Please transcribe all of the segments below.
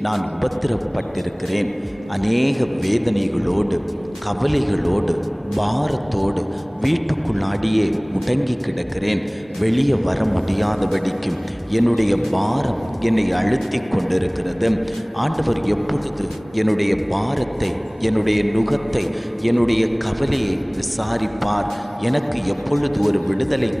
நான் உபத்திரப்பட்டிருக்கிறேன். அநேக வேதனைகளோடு கவலைகளோடு பாரத்தோடு வீட்டுக்குள்ளாடியே முடங்கி கிடக்கிறேன். வெளியே வர முடியாதபடிக்கும் என்னுடைய பாரம் என்னை அழுத்தி கொண்டிருக்கிறது. ஆண்டவர் எப்பொழுது என்னுடைய பாரத்தை என்னுடைய நுகத்தை என்னுடைய கவலையை விசாரிப்பார்? எனக்கு எப்பொழுது ஒரு விடுதலை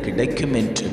கிடைக்கும் என்று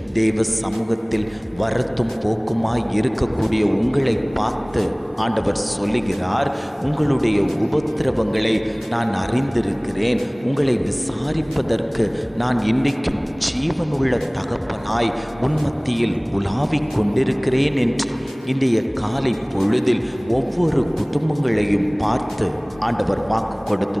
தேவ சமூகத்தில் வரத்தும் போக்குமாய் இருக்கக்கூடிய உங்களை பார்த்து ஆண்டவர் சொல்லுகிறார் உங்களுடைய உபத்திரவங்களை நான் அறிந்திருக்கிறேன். உங்களை விசாரிப்பதற்கு நான் இன்றைக்கும் ஜீவனுள்ள தகப்பனாய் உன்மத்தியில் உலாவிக் கொண்டிருக்கிறேன் என்று இன்றைய காலை பொழுதில் ஒவ்வொரு குடும்பங்களையும் பார்த்து ஆண்டவர் வாக்கு கொடுத்து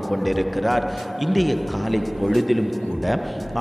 கொண்டிருக்கிறார். இன்றைய காலை பொழுதிலும் கூட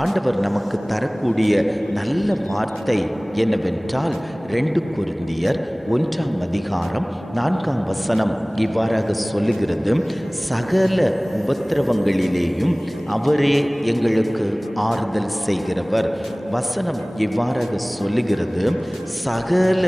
ஆண்டவர் நமக்கு தரக்கூடிய நல்ல வார்த்தை என்னவென்றால் ரெண்டு குருந்தியர் ஒன்றாம் அதிகாரம் நான்காம் வசனம் இவ்வாறாக சொல்லுகிறது. சகல உபத்திரவங்களிலேயும் அவரே எங்களுக்கு ஆறுதல் செய்கிறவர். வசனம் இவ்வாறாக சொல்லுகிறது. சகல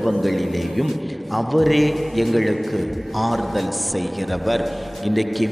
உபத்திரவங்களிலேயும் அவரே எங்களுக்கு ஆறுதல் செய்கிறவர். இன்றைக்கு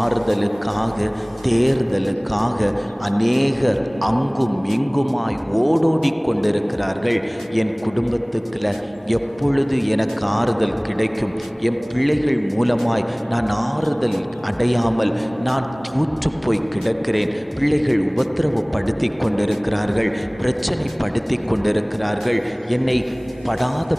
ஆறுதலுக்காக தேர்தலுக்காக அநேகர் அங்கும் இங்குமாய் ஓடோடி கொண்டிருக்கிறார்கள். என் குடும்பத்துக்குள்ள எப்பொழுது எனக்கு ஆறுதல் கிடைக்கும்? என் பிள்ளைகள் மூலமாய் நான் ஆறுதல் அடையாமல் நான் தூற்று போய் கிடக்கிறேன். பிள்ளைகள் உபத்திரவப்படுத்தி கொண்டிருக்கிறார்கள் பிரச்சனைப்படுத்தி கொண்டிருக்கிறார்கள். என்னை படாத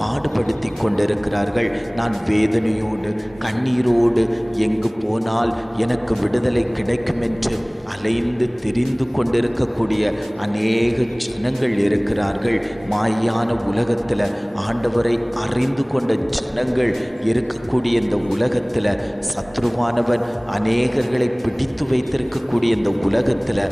பாடுபடுத்தி கொண்டிருக்கிறார்கள். நான் வேதனையோடு கண்ணீரோடு எங்கு போனால் எனக்கு விடுதலை கிடைக்கும் என்று அலைந்து தெரிந்து கொண்டிருக்கக்கூடிய அநேக ஜனங்கள் இருக்கிறார்கள். மாயான உலகத்தில் ஆண்டவரை அறிந்து கொண்ட ஜனங்கள் இருக்கக்கூடிய இந்த உலகத்தில் சத்ருவானவன் அநேகர்களை பிடித்து வைத்திருக்கக்கூடிய இந்த உலகத்தில்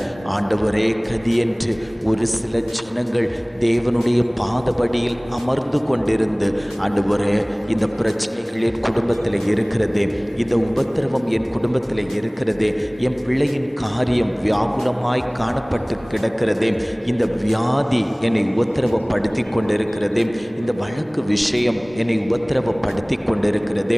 ஆண்டவரே கதி என்று ஒரு சில ஜனங்கள் தேவனுடைய பாதபடியில் அமர்ந்து கொண்டிருந்து ஆண்டவரே இந்த பிரச்சனை பிரச்சனைகள் என் குடும்பத்தில் இருக்கிறது. இந்த உபத்திரவம் என் குடும்பத்தில் இருக்கிறது. என் பிள்ளையின் காரியம் வியாகுலமாய் காணப்பட்டு கிடக்கிறது. இந்த வியாதி என்னை உபத்திரவப்படுத்தி கொண்டிருக்கிறது. இந்த வழக்கு விஷயம் என்னை உபத்திரவப்படுத்தி கொண்டிருக்கிறது.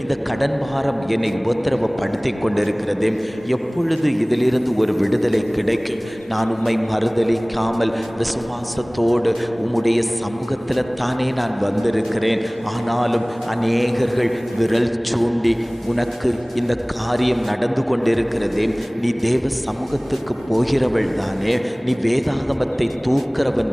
இந்த கடன் பாரம் என்னை உபத்திரவப்படுத்தி கொண்டிருக்கிறது. எப்பொழுது இதிலிருந்து ஒரு விடுதலை கிடைக்கும்? நான் உம்மை மறுதலிக்காமல் விசுவாசத்தோடு உம்முடைய சமூகத்தில் தானே நான் வந்திருக்கிறேன். ஆனாலும் அநேகர் அநேகர்கள் விரல் சூண்டி உனக்கு இந்த காரியம் நடந்து கொண்டிருக்கிறதே நீ தேவ சமூகத்துக்கு போகிறவள் தானே நீ வேதாகமத்தை தூக்கிறவன்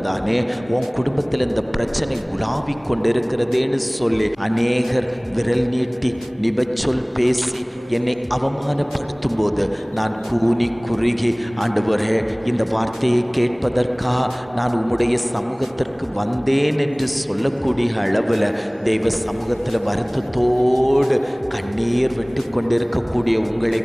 தானே உன் குடும்பத்தில் இந்த பிரச்சனை உலாவிக் கொண்டிருக்கிறதேன்னு சொல்லி அநேகர் விரல் நீட்டி நிபச்சொல் பேசி என்னை அவமானப்படுத்தும் போது நான் கூனி குறுகி ஆண்டவரே இந்த வார்த்தையை கேட்பதற்கா நான் உம்முடைய சமூகத்திற்கு வந்தேன் என்று சொல்லக்கூடிய அளவில் தெய்வ சமூகத்தில் வருத்தத்தோடு கண்ணீர் விட்டு கொண்டிருக்கக்கூடிய உங்களை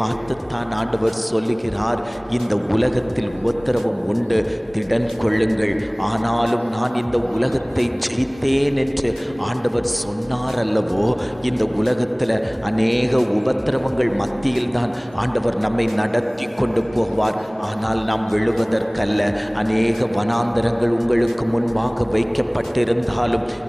பார்த்துத்தான் ஆண்டவர் சொல்லுகிறார். இந்த உலகத்தில் உபத்திரவம் உண்டு திடன் கொள்ளுங்கள். ஆனாலும் நான் இந்த உலகத்தை ஜெயித்தேன் என்று ஆண்டவர் சொன்னார் அல்லவோ இந்த உலகத்தில் அநேக உபத்திரவங்கள் மத்தியில் மத்தியில்தான் ஆண்டவர் நம்மை நடத்தி கொண்டு போவார். ஆனால் நாம் விழுவதற்கல்ல. அநேக வனாந்தரங்கள் உங்களுக்கு முன்பாக வைக்கப்பட்டிருந்தாலும்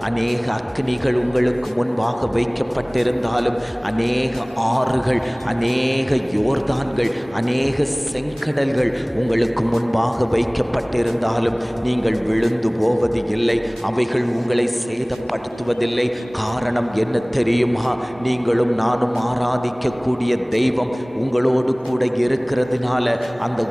அநேக அக்னிகள் உங்களுக்கு முன்பாக வைக்கப்பட்டிருந்தாலும் அநேக ஆறுகள் அநேக யோர்தான்கள் அநேக செங்கடல்கள் உங்களுக்கு முன்பாக வைக்கப்பட்டிருந்தாலும் நீங்கள் விழுந்து போவது இல்லை. அவைகள் உங்களை சேதப்படுத்துவதில்லை. காரணம் என்ன தெரியுமா? நீங்களும் நானும் ஆராதிக்க ஆராதிக்கக்கூடிய தெய்வம் உங்களோடு கூட இருக்கிறதுனால அந்த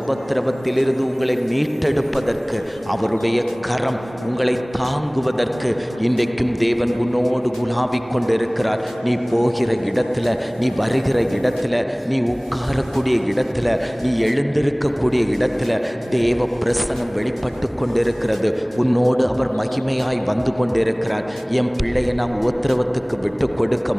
உபத்திரவத்திலிருந்து உங்களை மீட்டெடுப்பதற்கு அவருடைய கரம் உங்களை தாங்குவதற்கு இன்றைக்கும் தேவன் உன்னோடு உலாவிக் கொண்டிருக்கிறார். நீ போகிற இடத்துல நீ வருகிற இடத்துல நீ உட்காரக்கூடிய இடத்துல நீ எழுந்திருக்கக்கூடிய இடத்துல தேவ பிரசனம் வெளிப்பட்டு கொண்டிருக்கிறது. உன்னோடு அவர் மகிமையாய் வந்து கொண்டிருக்கிறார். என் பிள்ளையை நான் உத்தரவத்துக்கு விட்டு கொடுக்க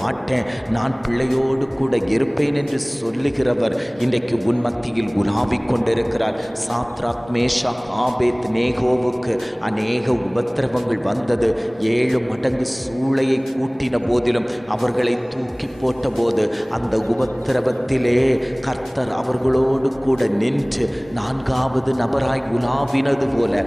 மாட்டேன். நான் பிள்ளையோடு கூட இருப்பேன் என்று சொல்லுகிறவர் இன்றைக்கு உன் மத்தியில் உலாவிக் கொண்டிருக்கிறார். சாத்ராக் மேஷா ஆபேத் நேகோவுக்கு அநேக உபத்திரவங்கள் வந்தது. ஏழு மடங்கு சூளையை கூட்டின போதிலும் அவர்களை தூக்கி போட்டபோது அந்த உபத்திரவத்திலே கர்த்தர் அவர்களோடு கூட நின்று நான்காவது நபராய் உலாவினது போல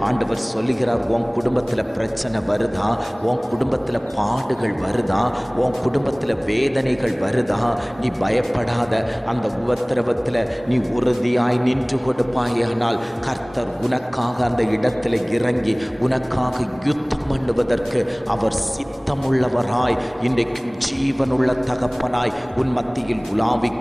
ஆண்டவர் சொல்லுகிறார் உன் குடும்பத்தில் பிரச்சனை வருதா? உன் குடும்பத்தில் பாடுகள் வருதா? உன் குடும்பத்தில் வேதனைகள் வருதா? நீ பயப்படாத. அந்த உபத்திரவத்தில் நீ உறுதியாய் நின்று கொடுப்பாயானால் கர்த்தர் உனக்காக அந்த இடத்துல இறங்கி உனக்காக யுத்தம் பண்ணுவதற்கு அவர் சித்தமுள்ளவராய் இன்றைக்கும் ஜீவனுள்ள தகப்பனாய் உன் மத்தியில் உலாவிக்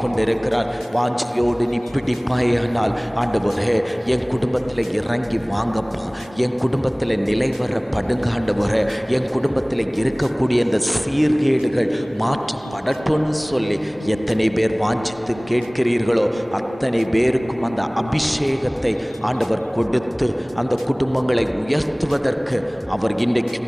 கொண்டிருக்கிறார். வாஞ்சியோடு நீ பிடிப்பாயானால் ஆண்டவரே என் குடும்பத்தில் இறங்கி வாங்கப்பா. என் குடும்பத்தில் நிலை வர படுங்க ஆண்டவரே. என் குடும்பத்தில் இருக்கக்கூடிய இந்த சீர்கேடுகள் மாற்றப்படட்டும்னு சொல்லி எத்தனை பேர் வாஞ்சித்து கேட்கிறீர்களோ அத்தனை பேருக்கும் அந்த அபிஷேகத்தை ஆண்டவர் கொடுத்து அந்த குடும்பங்களை உயர்த்துவதற்கு அவர் இன்றைக்கும்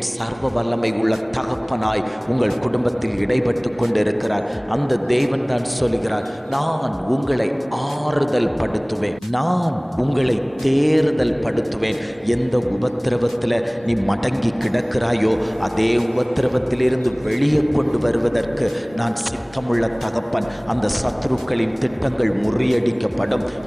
சர்வ வல்லமை உள்ள தகப்பனாய் உங்கள் குடும்பத்தில் இடைப்பட்டு கொண்டிருக்கிறார். அந்த தெய்வன் தான் சொல்லுகிறார் நான் உங்களை ஆறுதல் படுத்துவேன். நான் உங்களை தேறுதல் படுத்துவேன். எந்த உபத்திரவத்தில் நீ மடங்கி கிடக்கிறாயோ அதே உபத்திரவத்திலிருந்து வெளியே கொண்டு வருவதற்கு நான் சித்தமுள்ள தகப்பன் அந்த சத்ருக்களின் திட்டங்கள் முறியடிக்கப்படும்.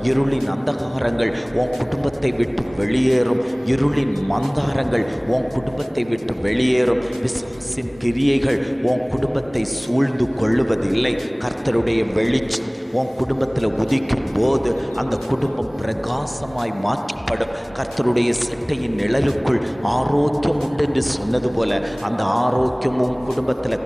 இருளின் அந்தகாரங்கள் உன் குடும்பத்தை விட்டு வெளியேறும். இருளின் மந்தாரங்கள் உன் குடும்பத்தை விட்டு வெளியேறும். விசுவாசின் கிரியைகள் உன் குடும்பத்தை சூழ்ந்து கொள்ளுவதில்லை. கர்த்தருடைய வெளிச்சம் உன் குடும்பத்தில் உதிக்கும் போது அந்த குடும்பம் பிரகாசமாய் மாற்றப்படும். கர்த்தருடைய செட்டையின் நிழலுக்குள் ஆரோக்கியம் உண்டு என்று சொன்னது போல அந்த ஆரோக்கியம் உன் குடும்பத்தில்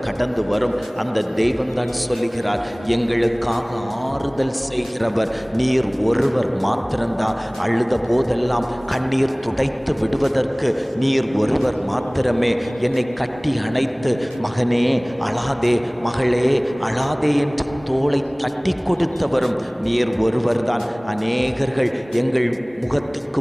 கடந்து வரும். அந்த தெய்வம் தான் சொல்லுகிறார் எங்களுக்காக ஆறுதல் செய்கிறவர். நீர் ஒருவர் மாத்திரம்தான் அழுத போதெல்லாம் கண்ணீர் துடைத்து விடுவதற்கு நீர் ஒருவர் மாத்திரமே. என்னை கட்டி அணைத்து மகனே அழாதே மகளே அழாதே என்று தோளை தட்டி கொடுத்தவரும் நீர் ஒருவர்தான். அநேகர்கள் எங்கள் முகத்துக்கு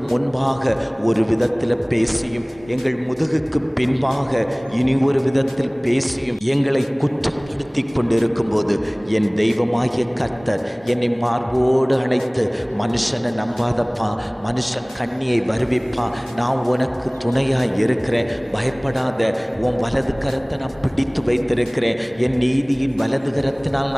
முன்பாக ஒரு விதத்தில் பேசியும் எங்கள் முதுகுக்கு பின்பாக இனி ஒரு விதத்தில் பேசியும் எங்களை குற்றப்படுத்தி கொண்டிருக்கும் போது என் தெய்வமாகிய கர்த்தர் என்னை மார்போடு அணைத்து மனுஷனை நம்பாதப்பா மனுஷன் கண்ணியை வருவிப்பா நான் உனக்கு துணையாக இருக்கிறேன். பயப்படாத உன் வலது கரத்தை நான் பிடித்து வைத்திருக்கிறேன். என் நீதியின் வலது கரத்தினால்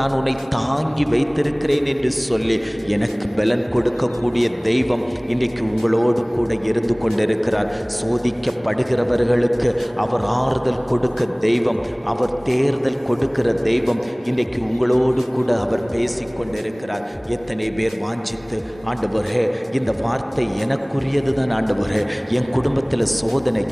நான் உன்னை தாங்கி வைத்திருக்கிறேன் என்று சொல்லி எனக்கு பலன் கொடுக்கக்கூடிய தெய்வம் இன்றைக்கு உங்களோடு கூட இருந்து கொண்டிருக்கிறார். சோதிக்கப்படுகிறவர்களுக்கு அவர் ஆறுதல் கொடுக்க தெய்வம் அவர் தேர்தல் கொடுக்கிற தெய்வம். இன்றைக்கு உங்களோடு கூட அவர் பேசிக்கொண்டு கொண்டிருக்கிறார். எத்தனை பேர் வாஞ்சித்து ஆண்டவரே இந்த வார்த்தை எனக்குரியது தான் ஆண்டவரே என் குடும்பத்தில் சோதனை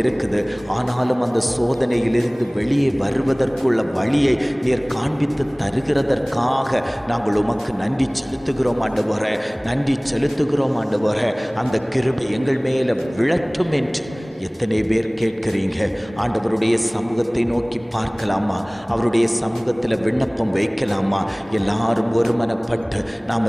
இருக்குது. ஆனாலும் அந்த சோதனையிலிருந்து வெளியே வருவதற்குள்ள வழியை நீர் காண்பித்து தருகிறதற்காக நாங்கள் உமக்கு நன்றி செலுத்துகிறோம் ஆண்டவரே நன்றி செலுத்துகிறோம் ஆண்டவரே. அந்த கிருபை எங்கள் மேலே விழட்டும் என்று எத்தனை பேர் கேட்கிறீங்க? ஆண்டவருடைய சமூகத்தை நோக்கி பார்க்கலாமா? அவருடைய சமூகத்தில் விண்ணப்பம் வைக்கலாமா? எல்லாரும் ஒருமனப்பட்டு நாம்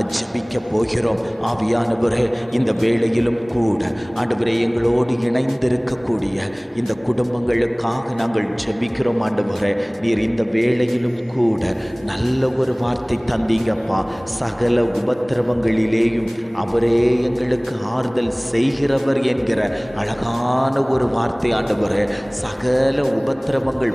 ஜபிக்க போகிறோம். ஆவியானவரே இந்த வேளையிலும் கூட ஆண்டவரே எங்களோடு இணைந்திருக்கக்கூடிய இந்த குடும்பங்களுக்காக நாங்கள் ஜெபிக்கிறோம் ஆண்டவரே. நீர் இந்த வேளையிலும் கூட நல்ல ஒரு வார்த்தை தந்தீங்கப்பா. சகல உபத்திரவங்களிலேயும் அவரே எங்களுக்கு ஆறுதல் செய்கிறவர் என்கிற அழகான ஒரு வார்த்தை ஆண்டவர் சகல உபத்திரவங்கள்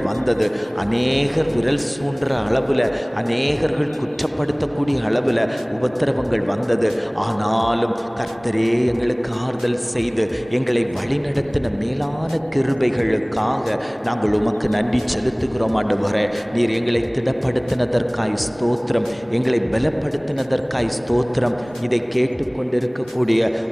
வந்தது. அநேகர் விரல் சூன்ற அளவில் அநேகர்கள் குற்றப்படுத்தக்கூடிய அளவில் உபத்திரவங்கள் வந்தது. ஆனாலும் கர்த்தரே எங்களுக்கு ஆறுதல் செய்து எங்களை வழிநடத்தின மேலான கிருபைகளுக்காக நாங்கள் உமக்கு நன்றி செலுத்துகிறோம் ஆண்டவரே. நீர் எங்களை திடப்படுத்தினதற்காய் ஸ்தோத்திரம் எங்களை பலப்படுத்தினதற்காய் ஸ்தோத்திரம். இதை கேட்டுக்கொண்டிருக்கக்கூடிய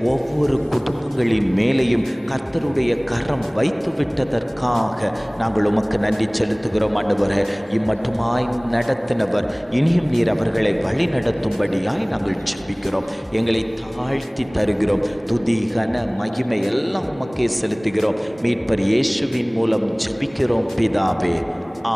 ஒவ்வொரு குடும்பங்களின் மேலேயும் கர்த்தருடைய கரம் வைத்து விட்டதற்காக நாங்கள் உமக்கு நன்றி செலுத்துகிறோம் ஆண்டவரே. இம்மட்டுமாய் நடத்தினவர் இனியும் நீர் அவர்களை வழி நடத்தும்படியாய் நாங்கள் செப்பிக்கிறோம் எங்களை தாழ்த்தி தருகிறோம். துதி கன மகிமை எல்லாம் உமக்கே செலுத்துகிறோம். மீட்பர் இயேசுவின் மூலம் ஜெபிக்கிறோம் பிதாவே.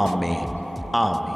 ஆமே ஆமே